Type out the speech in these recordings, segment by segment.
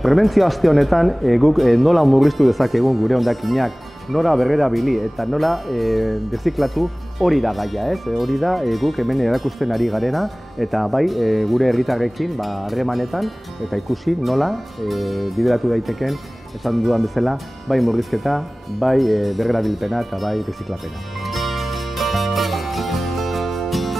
Prebentzio aste honetan e, guk e, nola murriztu dezakegun gure hondakinak, nora berrerabili eta nola e, birziklatu hori da gaia, ez? E, hori da e, guk hemen erakusten ari garena eta bai e, gure herritarrekin ba harremanetan eta ikusi nola e, bideratu daiteken esan dudan bezala bai murrizketa, bai e, berrerabilpena eta bai birziklapena.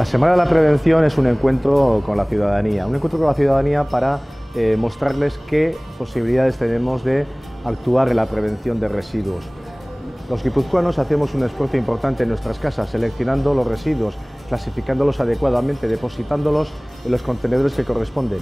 La Semana de la Prevención es un encuentro con la ciudadanía, un encuentro con la ciudadanía para eh, mostrarles qué posibilidades tenemos de actuar en la prevención de residuos. Los guipuzcoanos hacemos un esfuerzo importante en nuestras casas, seleccionando los residuos, clasificándolos adecuadamente, depositándolos en los contenedores que corresponden.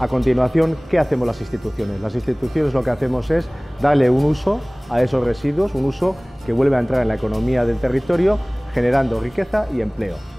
A continuación, ¿qué hacemos las instituciones? Las instituciones lo que hacemos es darle un uso a esos residuos, un uso que vuelve a entrar en la economía del territorio, generando riqueza y empleo.